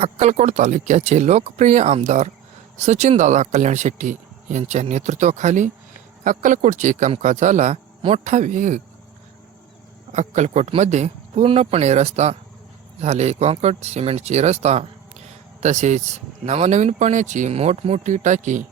अक्कलकोट तालुक्याचे लोकप्रिय आमदार सचिनदादा कल्याण शेट्टी यांच्या नेतृत्वाखाली अक्कलकोटचे कामकाजाला मोठा वेग. अक्कलकोटमध्ये पूर्णपणे रस्ता झाले कॉन्क्रीट सिमेंटचे रस्ता तसेच नवनवीन पाण्याची मोठमोठी टाकी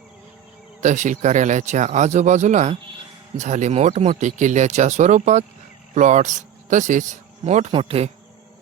तहसील कार्यालयाच्या आजूबाजूला झाले मोठमोठे किल्ल्याच्या स्वरूपात प्लॉट्स तसेच मोठमोठे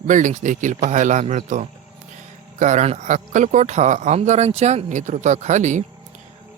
बिल्डिंग्स देखील पाहायला मिळतो. कारण अक्कलकोट हा आमदारांच्या नेतृत्वाखाली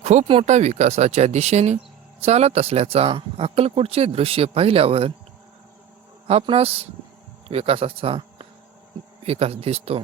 खूप मोठा विकासाच्या दिशेने चालत असल्याचा अक्कलकोटचे दृश्य पाहिल्यावर आपणास विकासाचा विकास दिसतो.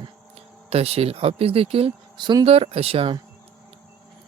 तहसील ऑफिस देखील सुंदर अशा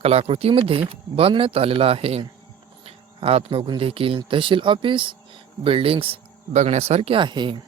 कलाकृतीमध्ये बांधण्यात आलेला आहे. आत देखील तहसील ऑफिस बिल्डिंग्स बघण्यासारखे आहे.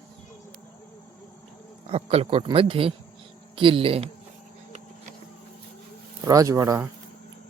अक्कलकोटमध्ये किल्ले राजवाडा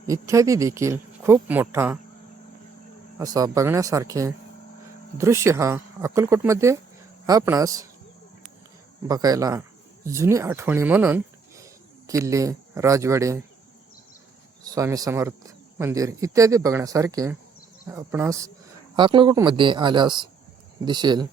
इत्यादी देखील खूप मोठा असा बघण्यासारखे दृश्य हा अक्कलकोटमध्ये आपणास बघायला जुनी आठवणी म्हणून किल्ले राजवाडे स्वामी समर्थ मंदिर इत्यादी बघण्यासारखे आपणास अक्कलकोटमध्ये आल्यास दिसेल.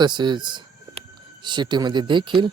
तसेच सिटीमध्ये देखील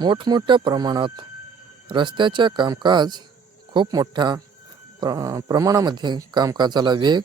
मोठमोठ्या प्रमाणात रस्त्याच्या कामकाज खूप मोठ्या प्र प्रमाणामध्ये कामकाजाला वेग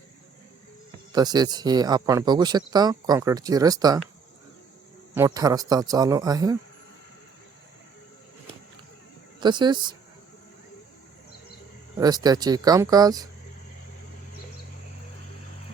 तसेच हे आपण बघू शकता कॉन्क्रीटची रस्ता मोठा रस्ता चालू आहे. तसेच रस्त्याचे कामकाज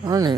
आणि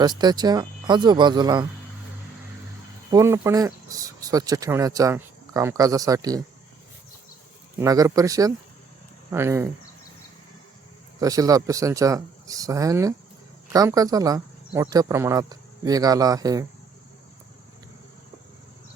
रस्त्याच्या आजूबाजूला पूर्णपणे स्व- स्वच्छ ठेवण्याच्या कामकाजासाठी नगर परिषद आणि तहसील ऑफिसांच्या सहाय्याने कामकाजाला मोठ्या प्रमाणात वेग आला आहे.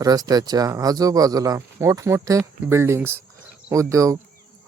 रस्त्याच्या आजूबाजूला मोठमोठे बिल्डिंग्स उद्योग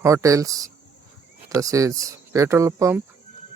हॉटेल्स तसेच पेट्रोल पंप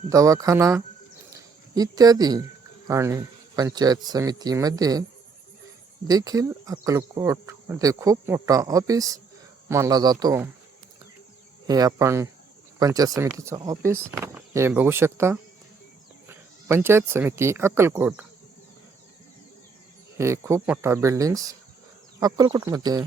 दवाखाना इत्यादी आणि पंचायत समितीमध्ये देखील अक्कलकोटमध्ये खूप मोठा ऑफिस मानला जातो. हे आपण पंचायत समितीचं ऑफिस हे बघू शकता. पंचायत समिती अक्कलकोट. हे खूप मोठा बिल्डिंग्स अक्कलकोटमध्ये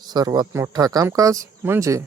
सर्वात मोठा कामकाज म्हणजे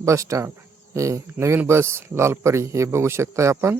बस स्टँड हे नवीन बस लालपरी हे बघू शकताय आपण.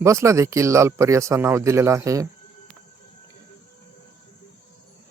बसला देखील लालपरी असं नाव दिलेलं आहे.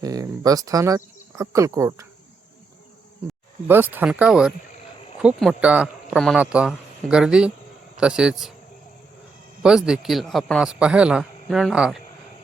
हे बस स्थानक अक्कलकोट. बस स्थानकावर खूप मोठ्या प्रमाणात गर्दी तसेच बस देखील आपणास पाहायला मिळणार.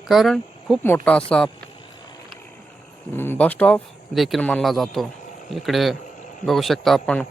कारण खूप मोठा असा बस स्टॉप देखील मानला जातो. इकडे बघू शकता आपण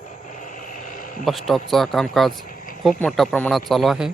बस स्टॉपचा कामकाज खूप मोठ्या प्रमाणात चालू आहे.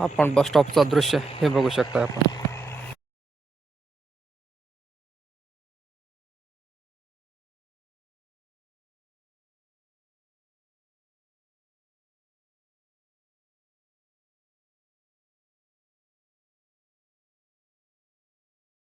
आपण बस स्टॉपचं दृश्य हे बघू शकता आपण.